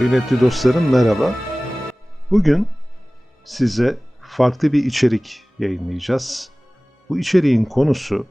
Kıymetli dostlarım merhaba. Bugün size farklı bir içerik yayınlayacağız. Bu içeriğin konusu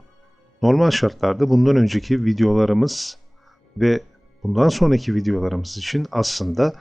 normal şartlarda bundan önceki videolarımız ve bundan sonraki videolarımız için aslında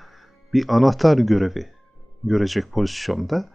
bir anahtar görevi görecek pozisyonda.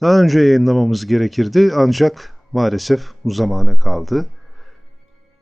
Daha önce yayınlamamız gerekirdi ancak maalesef bu zamana kaldı.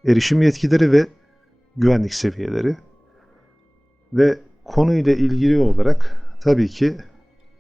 Erişim yetkileri ve güvenlik seviyeleri ve konuyla ilgili olarak tabii ki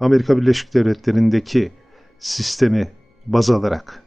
Amerika Birleşik Devletleri'ndeki sistemi baz alarak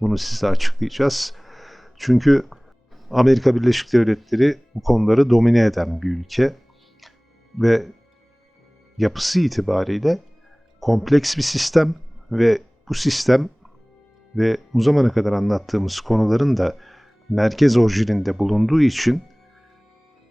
bunu size açıklayacağız. Çünkü Amerika Birleşik Devletleri bu konuları domine eden bir ülke ve yapısı itibariyle kompleks bir sistem ve bu sistem ve bu zamana kadar anlattığımız konuların da merkez orijininde bulunduğu için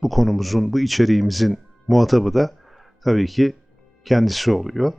bu konumuzun, bu içeriğimizin muhatabı da tabii ki kendisi oluyor.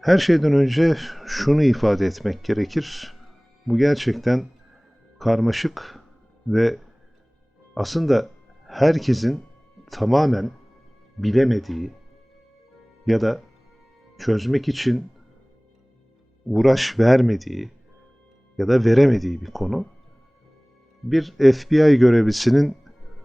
Her şeyden önce şunu ifade etmek gerekir. Bu gerçekten karmaşık ve aslında herkesin tamamen bilemediği ya da çözmek için uğraş vermediği ya da veremediği bir konu. Bir FBI görevlisinin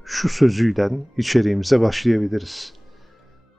şu sözüyle içeriğimize başlayabiliriz.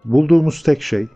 Bulduğumuz tek şey,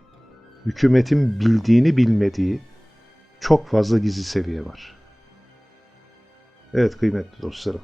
hükümetin bildiğini bilmediği çok fazla gizli seviye var. Evet kıymetli dostlarım.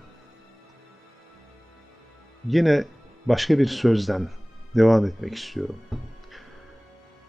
Yine başka bir sözden devam etmek istiyorum.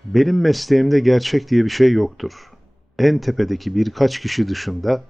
Benim mesleğimde gerçek diye bir şey yoktur. En tepedeki birkaç kişi dışında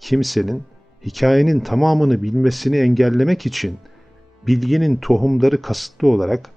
kimsenin hikayenin tamamını bilmesini engellemek için bilginin tohumları kasıtlı olarak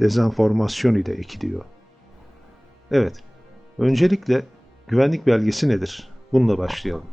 dezenformasyon ile ekiliyor. Evet, öncelikle güvenlik belgesi nedir? Bununla başlayalım.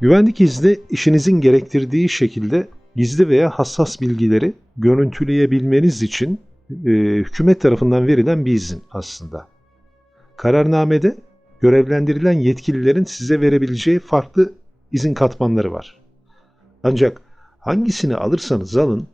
Güvenlik izni işinizin gerektirdiği şekilde gizli veya hassas bilgileri görüntüleyebilmeniz için e, hükümet tarafından verilen bir izin aslında. Kararnamede görevlendirilen yetkililerin size verebileceği farklı izin katmanları var. Ancak hangisini alırsanız alın,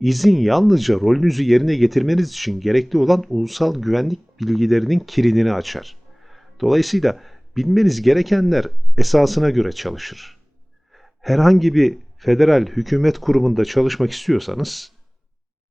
izin yalnızca rolünüzü yerine getirmeniz için gerekli olan ulusal güvenlik bilgilerinin kilidini açar. Dolayısıyla bilmeniz gerekenler esasına göre çalışır. Herhangi bir federal hükümet kurumunda çalışmak istiyorsanız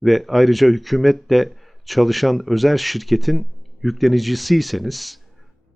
ve ayrıca hükümetle çalışan özel şirketin yüklenicisiyseniz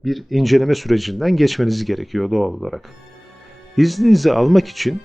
bir inceleme sürecinden geçmeniz gerekiyor doğal olarak. İzninizi almak için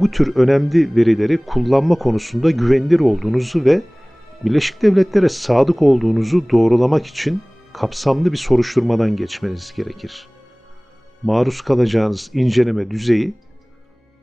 bu tür önemli verileri kullanma konusunda güvenilir olduğunuzu ve Birleşik Devletlere sadık olduğunuzu doğrulamak için kapsamlı bir soruşturmadan geçmeniz gerekir. Maruz kalacağınız inceleme düzeyi,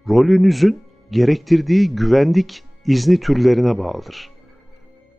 rolünüzün gerektirdiği güvenlik izni türlerine bağlıdır.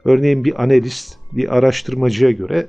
Örneğin bir analist, bir araştırmacıya göre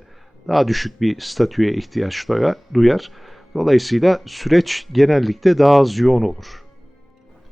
daha düşük bir statüye ihtiyaç duyar. Dolayısıyla süreç genellikle daha az yoğun olur.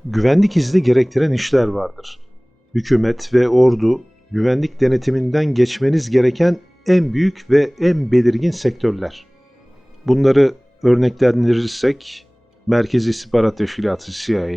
Güvenlik izni gerektiren işler vardır. Hükümet ve ordu güvenlik denetiminden geçmeniz gereken en büyük ve en belirgin sektörler. Bunları örneklendirirsek Merkez İstihbarat Teşkilatı CIA,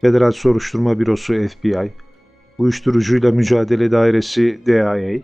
Federal Soruşturma Bürosu FBI, Uyuşturucuyla Mücadele Dairesi DIA,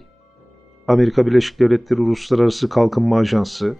Amerika Birleşik Devletleri Uluslararası Kalkınma Ajansı,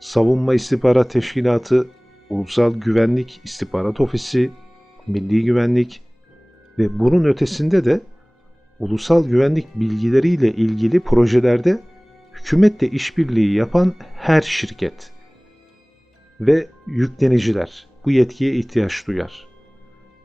Savunma İstihbarat Teşkilatı, Ulusal Güvenlik İstihbarat Ofisi, Milli Güvenlik ve bunun ötesinde de ulusal güvenlik bilgileriyle ilgili projelerde hükümetle işbirliği yapan her şirket ve yükleniciler bu yetkiye ihtiyaç duyar.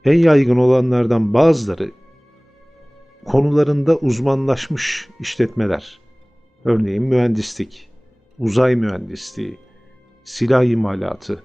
En yaygın olanlardan bazıları konularında uzmanlaşmış işletmeler. Örneğin mühendislik, uzay mühendisliği, silah imalatı,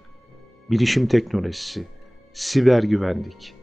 bilişim teknolojisi, siber güvenlik,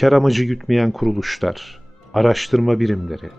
kar amacı gütmeyen kuruluşlar, araştırma birimleri.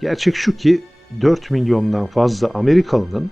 Gerçek şu ki 4 milyondan fazla Amerikalının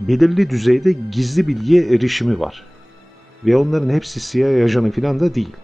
belirli düzeyde gizli bilgiye erişimi var. Ve onların hepsi CIA ajanı falan da değil.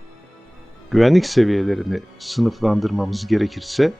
Güvenlik seviyelerini sınıflandırmamız gerekirse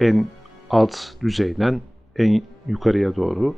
en alt düzeyden en yukarıya doğru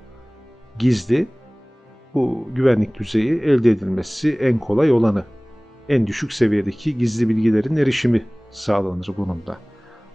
gizli bu güvenlik düzeyi elde edilmesi en kolay olanı. En düşük seviyedeki gizli bilgilerin erişimi sağlanır bunun da.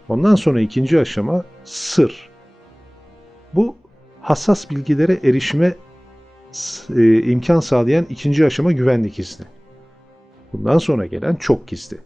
Ondan sonra ikinci aşama sır. Bu hassas bilgilere erişime e, imkan sağlayan ikinci aşama güvenlik izni. Bundan sonra gelen çok gizli.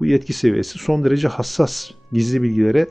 Bu yetki seviyesi son derece hassas gizli bilgilere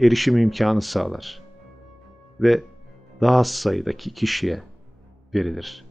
erişim imkanı sağlar ve daha az sayıdaki kişiye verilir.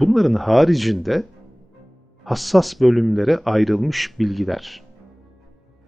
Bunların haricinde hassas bölümlere ayrılmış bilgiler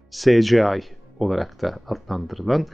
SCI olarak da adlandırılan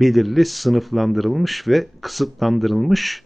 belirli sınıflandırılmış ve kısıtlandırılmış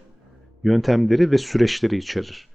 yöntemleri ve süreçleri içerir.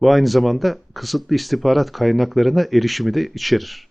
Bu aynı zamanda kısıtlı istihbarat kaynaklarına erişimi de içerir.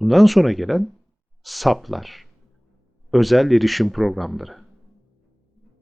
Bundan sonra gelen SAP'lar, özel erişim programları.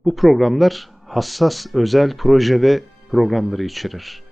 Bu programlar hassas özel proje ve programları içerir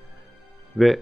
ve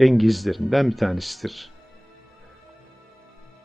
en gizlerinden bir tanesidir.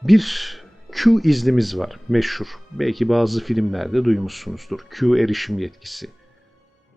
Bir Q iznimiz var meşhur. Belki bazı filmlerde duymuşsunuzdur. Q erişim yetkisi.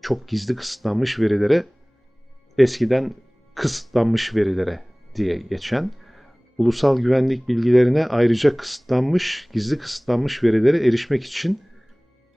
Çok gizli kısıtlanmış verilere eskiden kısıtlanmış verilere diye geçen ulusal güvenlik bilgilerine ayrıca kısıtlanmış, gizli kısıtlanmış verilere erişmek için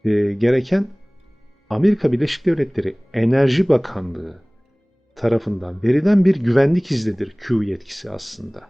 e, gereken Amerika Birleşik Devletleri Enerji Bakanlığı tarafından verilen bir güvenlik iznidir Q yetkisi aslında.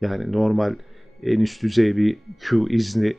Yani normal en üst düzey bir Q izni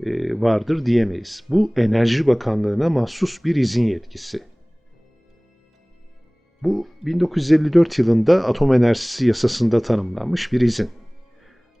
e, vardır diyemeyiz. Bu Enerji Bakanlığı'na mahsus bir izin yetkisi. Bu 1954 yılında atom enerjisi yasasında tanımlanmış bir izin.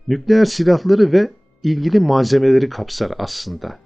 Nükleer silahları ve ilgili malzemeleri kapsar aslında.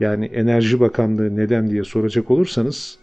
Yani Enerji Bakanlığı neden diye soracak olursanız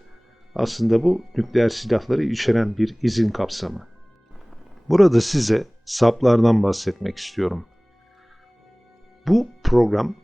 aslında bu nükleer silahları içeren bir izin kapsamı. Burada size saplardan bahsetmek istiyorum. Bu program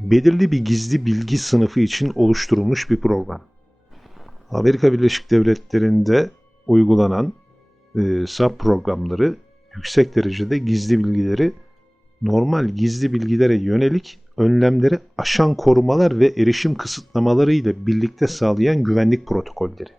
belirli bir gizli bilgi sınıfı için oluşturulmuş bir program. Amerika Birleşik Devletleri'nde uygulanan e, SAP programları yüksek derecede gizli bilgileri normal gizli bilgilere yönelik önlemleri aşan korumalar ve erişim kısıtlamaları ile birlikte sağlayan güvenlik protokolleri.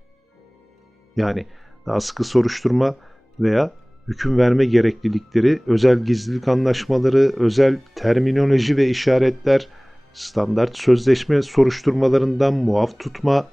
Yani daha sıkı soruşturma veya hüküm verme gereklilikleri, özel gizlilik anlaşmaları, özel terminoloji ve işaretler, standart sözleşme soruşturmalarından muaf tutma,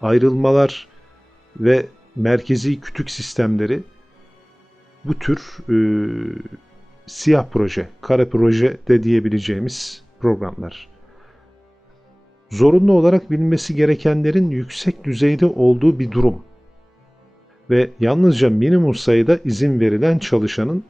ayrılmalar ve merkezi kütük sistemleri bu tür e, siyah proje, kara proje de diyebileceğimiz programlar. Zorunlu olarak bilinmesi gerekenlerin yüksek düzeyde olduğu bir durum ve yalnızca minimum sayıda izin verilen çalışanın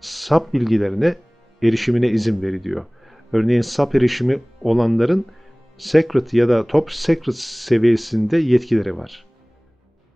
SAP bilgilerine erişimine izin veriliyor. Örneğin SAP erişimi olanların Secret ya da Top Secret seviyesinde yetkileri var.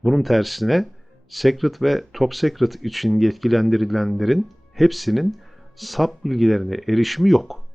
Bunun tersine Secret ve Top Secret için yetkilendirilenlerin hepsinin SAP bilgilerine erişimi yok.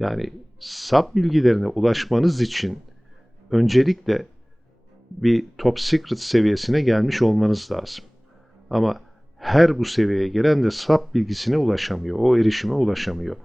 Yani SAP bilgilerine ulaşmanız için öncelikle bir top secret seviyesine gelmiş olmanız lazım. Ama her bu seviyeye gelen de SAP bilgisine ulaşamıyor. O erişime ulaşamıyor.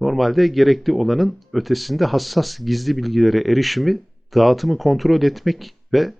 Normalde gerekli olanın ötesinde hassas gizli bilgilere erişimi, dağıtımı kontrol etmek ve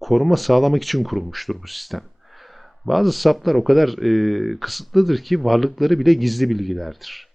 koruma sağlamak için kurulmuştur bu sistem. Bazı SAP'lar o kadar e, kısıtlıdır ki varlıkları bile gizli bilgilerdir.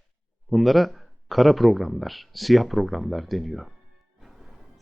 Bunlara kara programlar, siyah programlar deniyor.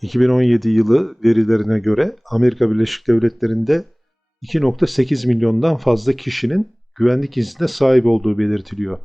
2017 yılı verilerine göre Amerika Birleşik Devletleri'nde 2.8 milyondan fazla kişinin güvenlik iznine sahip olduğu belirtiliyor.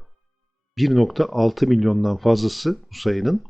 1.6 milyondan fazlası bu sayının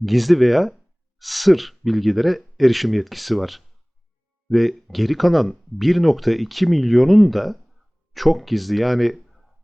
gizli veya sır bilgilere erişim yetkisi var. Ve geri kalan 1.2 milyonun da çok gizli yani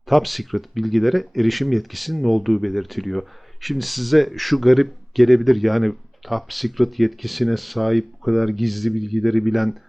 top secret bilgilere erişim yetkisinin olduğu belirtiliyor. Şimdi size şu garip gelebilir yani top secret yetkisine sahip bu kadar gizli bilgileri bilen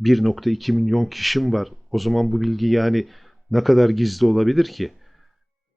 1.2 milyon kişim var. O zaman bu bilgi yani ne kadar gizli olabilir ki?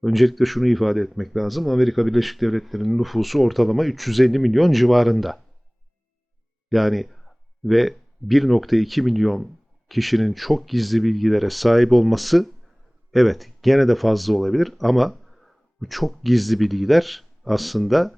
Öncelikle şunu ifade etmek lazım. Amerika Birleşik Devletleri'nin nüfusu ortalama 350 milyon civarında. Yani ve 1.2 milyon kişinin çok gizli bilgilere sahip olması evet gene de fazla olabilir ama bu çok gizli bilgiler aslında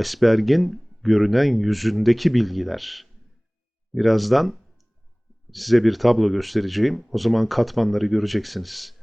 iceberg'in görünen yüzündeki bilgiler. Birazdan size bir tablo göstereceğim. O zaman katmanları göreceksiniz.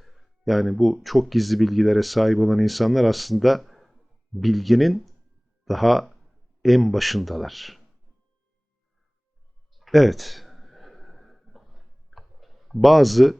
Yani bu çok gizli bilgilere sahip olan insanlar aslında bilginin daha en başındalar. Evet. Bazı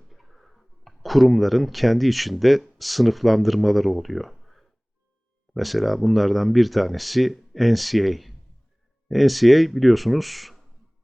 kurumların kendi içinde sınıflandırmaları oluyor. Mesela bunlardan bir tanesi NCA. NCA biliyorsunuz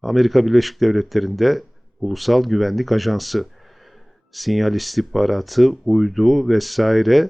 Amerika Birleşik Devletleri'nde Ulusal Güvenlik Ajansı sinyal istihbaratı, uydu vesaire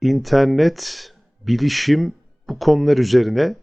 internet, bilişim bu konular üzerine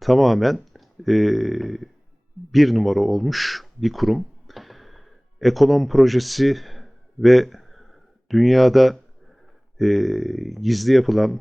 tamamen e, bir numara olmuş bir kurum. Ekolon projesi ve dünyada e, gizli yapılan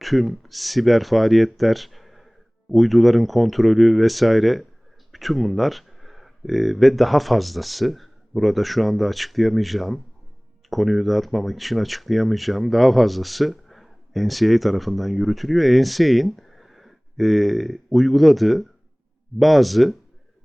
tüm siber faaliyetler, uyduların kontrolü vesaire bütün bunlar e, ve daha fazlası burada şu anda açıklayamayacağım konuyu dağıtmamak için açıklayamayacağım daha fazlası NCA tarafından yürütülüyor. NCA'in e, uyguladığı bazı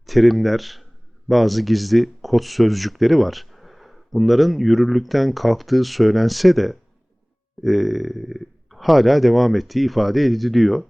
terimler, bazı gizli kod sözcükleri var. Bunların yürürlükten kalktığı söylense de e, hala devam ettiği ifade ediliyor.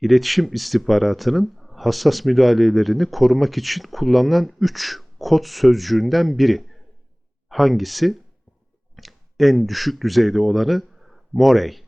İletişim istihbaratının hassas müdahalelerini korumak için kullanılan 3 kod sözcüğünden biri. Hangisi? En düşük düzeyde olanı Morey.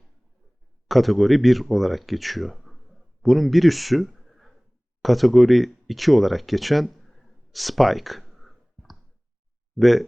Kategori 1 olarak geçiyor. Bunun bir üssü kategori 2 olarak geçen Spike. Ve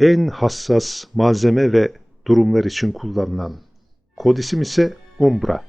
en hassas malzeme ve durumlar için kullanılan kod isim ise Umbra.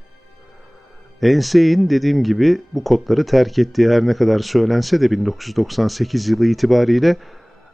NSA'in dediğim gibi bu kodları terk ettiği her ne kadar söylense de 1998 yılı itibariyle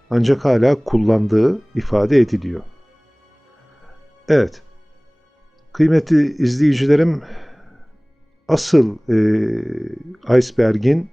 ancak hala kullandığı ifade ediliyor. Evet, kıymetli izleyicilerim, asıl e, iceberg'in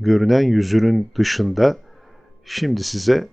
görünen yüzünün dışında şimdi size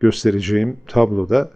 göstereceğim tabloda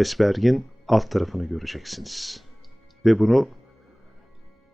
iceberg'in alt tarafını göreceksiniz. Ve bunu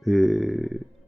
e,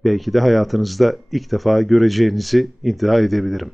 belki de hayatınızda ilk defa göreceğinizi iddia edebilirim.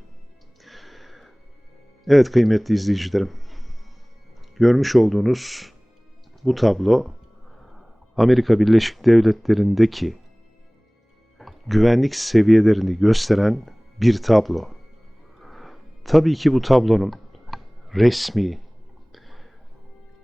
Evet kıymetli izleyicilerim. Görmüş olduğunuz bu tablo Amerika Birleşik Devletleri'ndeki güvenlik seviyelerini gösteren bir tablo. Tabii ki bu tablonun resmi,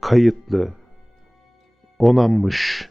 kayıtlı, onanmış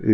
e,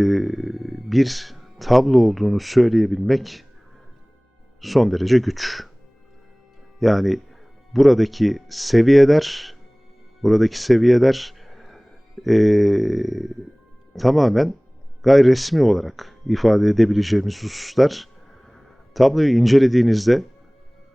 bir tablo olduğunu söyleyebilmek son derece güç. Yani buradaki seviyeler buradaki seviyeler e, tamamen gayri resmi olarak ifade edebileceğimiz hususlar. Tabloyu incelediğinizde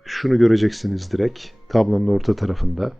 şunu göreceksiniz direkt tablonun orta tarafında.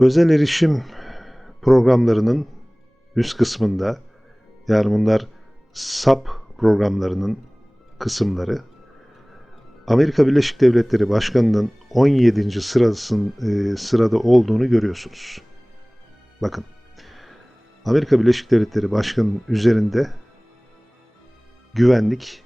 Özel erişim programlarının üst kısmında yani bunlar SAP programlarının kısımları Amerika Birleşik Devletleri Başkanı'nın 17. sırasın, e, sırada olduğunu görüyorsunuz. Bakın. Amerika Birleşik Devletleri Başkanı'nın üzerinde güvenlik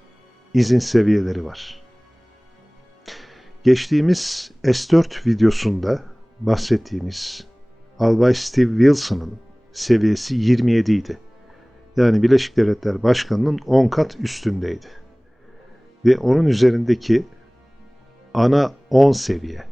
izin seviyeleri var. Geçtiğimiz S4 videosunda bahsettiğimiz Albay Steve Wilson'ın seviyesi 27 idi. Yani Birleşik Devletler Başkanı'nın 10 kat üstündeydi. Ve onun üzerindeki ana 10 seviye.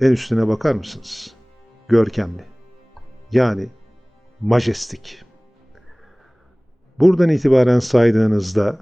En üstüne bakar mısınız? Görkemli. Yani majestik. Buradan itibaren saydığınızda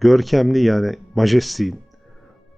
görkemli yani majestik'in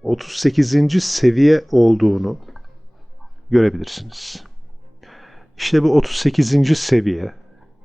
38. seviye olduğunu görebilirsiniz. İşte bu 38. seviye.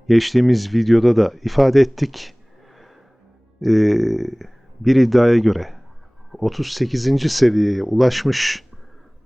Geçtiğimiz videoda da ifade ettik. Ee, bir iddiaya göre 38. seviyeye ulaşmış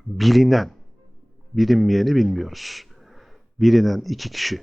bilinen, bilinmeyeni bilmiyoruz. Bilinen iki kişi.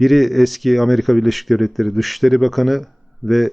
Biri eski Amerika Birleşik Devletleri Dışişleri Bakanı ve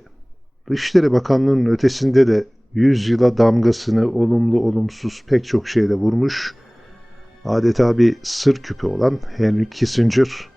Dışişleri Bakanlığı'nın ötesinde de 100 yıla damgasını olumlu olumsuz pek çok şeyde vurmuş adeta bir sır küpü olan Henry Kissinger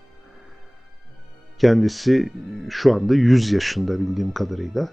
kendisi şu anda 100 yaşında bildiğim kadarıyla.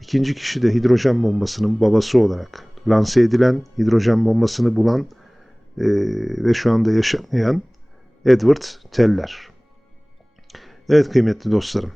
İkinci kişi de hidrojen bombasının babası olarak lanse edilen, hidrojen bombasını bulan e, ve şu anda yaşamayan Edward Teller. Evet kıymetli dostlarım.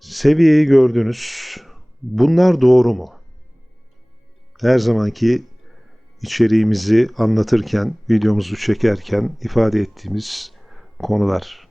Seviyeyi gördünüz. Bunlar doğru mu? Her zamanki içeriğimizi anlatırken, videomuzu çekerken ifade ettiğimiz konular,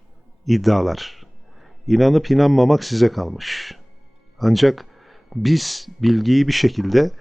iddialar. İnanıp inanmamak size kalmış. Ancak biz bilgiyi bir şekilde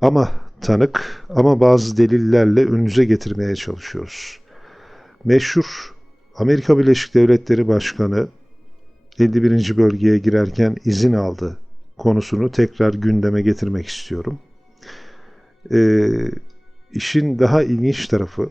ama tanık ama bazı delillerle önünüze getirmeye çalışıyoruz. Meşhur Amerika Birleşik Devletleri Başkanı 51. bölgeye girerken izin aldı konusunu tekrar gündeme getirmek istiyorum. Ee, işin daha ilginç tarafı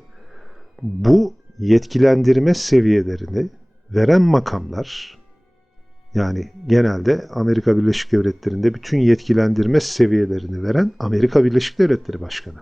bu yetkilendirme seviyelerini veren makamlar yani genelde Amerika Birleşik Devletleri'nde bütün yetkilendirme seviyelerini veren Amerika Birleşik Devletleri Başkanı.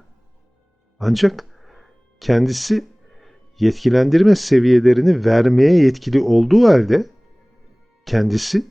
Ancak kendisi yetkilendirme seviyelerini vermeye yetkili olduğu halde kendisi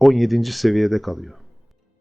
17. seviyede kalıyor.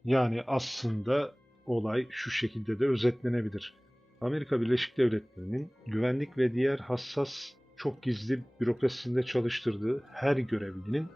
Yani aslında olay şu şekilde de özetlenebilir. Amerika Birleşik Devletleri'nin güvenlik ve diğer hassas, çok gizli bürokrasisinde çalıştırdığı her görevlinin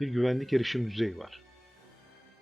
bir güvenlik erişim düzeyi var.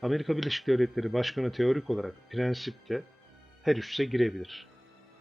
Amerika Birleşik Devletleri Başkanı teorik olarak prensipte her üsse girebilir.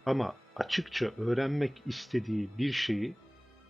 Ama açıkça öğrenmek istediği bir şeyi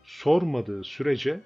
sormadığı sürece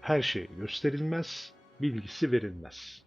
her şey gösterilmez, bilgisi verilmez.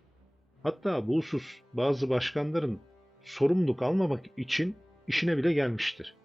Hatta bu husus bazı başkanların sorumluluk almamak için işine bile gelmiştir.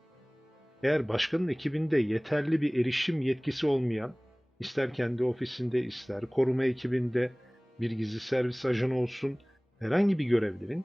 Eğer başkanın ekibinde yeterli bir erişim yetkisi olmayan, ister kendi ofisinde ister koruma ekibinde bir gizli servis ajanı olsun, herhangi bir görevlerin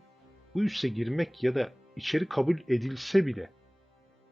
bu üsse girmek ya da içeri kabul edilse bile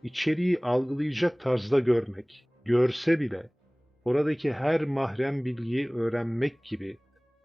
içeriği algılayacak tarzda görmek, görse bile oradaki her mahrem bilgiyi öğrenmek gibi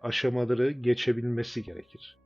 aşamaları geçebilmesi gerekir.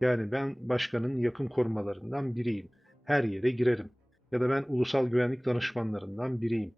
Yani ben başkanın yakın korumalarından biriyim. Her yere girerim. Ya da ben ulusal güvenlik danışmanlarından biriyim.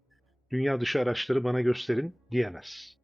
Dünya dışı araçları bana gösterin diyemez.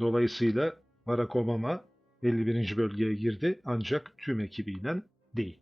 Dolayısıyla Barack Obama 51. bölgeye girdi ancak tüm ekibiyle değil.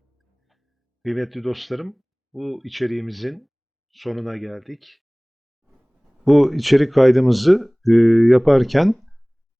Kıymetli dostlarım, bu içeriğimizin sonuna geldik. Bu içerik kaydımızı e, yaparken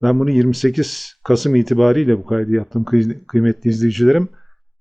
ben bunu 28 Kasım itibariyle bu kaydı yaptım kıy- kıymetli izleyicilerim.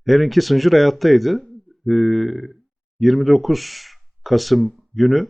Henry Kissinger hayattaydı. E, 29 Kasım günü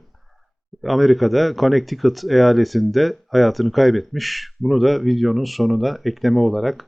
Amerika'da Connecticut eyaletinde hayatını kaybetmiş. Bunu da videonun sonuna ekleme olarak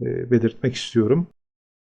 e, belirtmek istiyorum.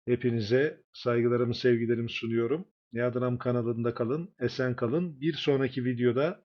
Hepinize saygılarımı, sevgilerimi sunuyorum. Nihadanam kanalında kalın, esen kalın. Bir sonraki videoda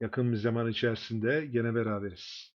yakın bir zaman içerisinde gene beraberiz.